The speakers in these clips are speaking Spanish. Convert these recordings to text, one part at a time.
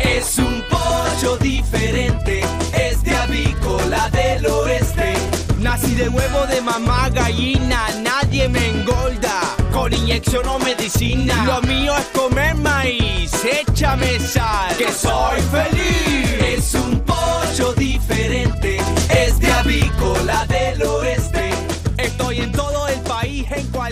Es un pollo diferente, es de avícola del oeste. Nací de huevo de mamá gallina, nadie me engorda. Con inyección o medicina. Lo mío es comer maíz, échame sal. Que soy feliz. Es un pollo diferente, es de avícola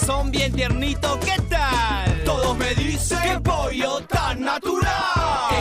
Sabrosón, bien tiernito, ¿qué tal? Todos me dicen ¡Qué pollo tan natural!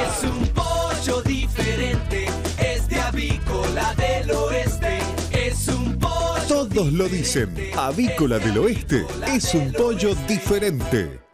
Es un pollo diferente, es de avícola del oeste. Es un pollo Todos lo dicen. Avícola del Oeste es un pollo diferente.